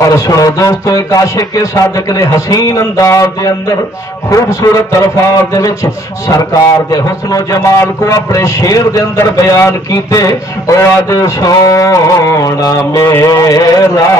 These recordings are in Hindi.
और सुनो दोस्तों, एक आशिक के साधक ने हसीन अंदाज के अंदर खूबसूरत अल्फाज के सरकार के हुसनो जमाल को अपने शेर के अंदर बयान किते। और सोना मेरा,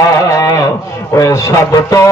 ओए सब तो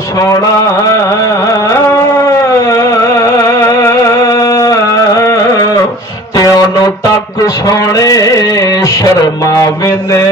सोना। तक सोने शर्मा विने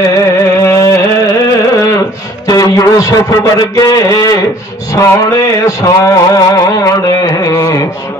यूसुफ वर्गे सोने सोने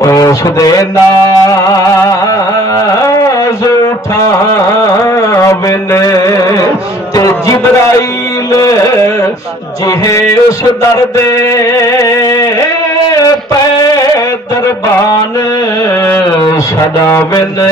उस दे नाज उठावने जिहे उस दर दे पै दरबान सदावने